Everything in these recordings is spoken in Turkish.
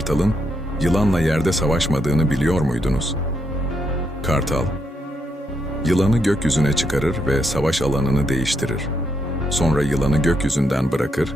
kartalın yılanla yerde savaşmadığını biliyor muydunuz? Kartal, yılanı gökyüzüne çıkarır ve savaş alanını değiştirir. Sonra yılanı gökyüzünden bırakır,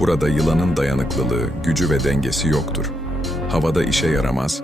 burada yılanın dayanıklılığı, gücü ve dengesi yoktur. Havada işe yaramaz,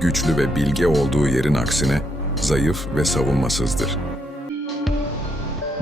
güçlü ve bilge olduğu yerin aksine zayıf ve savunmasızdır.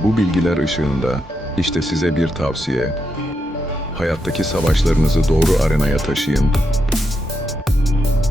Bu bilgiler ışığında işte size bir tavsiye. Hayattaki savaşlarınızı doğru arenaya taşıyın.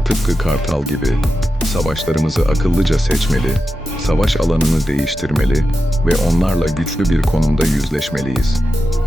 Tıpkı kartal gibi savaşlarımızı akıllıca seçmeli, savaş alanını değiştirmeli ve onlarla güçlü bir konumda yüzleşmeliyiz.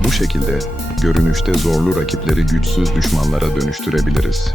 Bu şekilde görünüşte zorlu rakipleri güçsüz düşmanlara dönüştürebiliriz.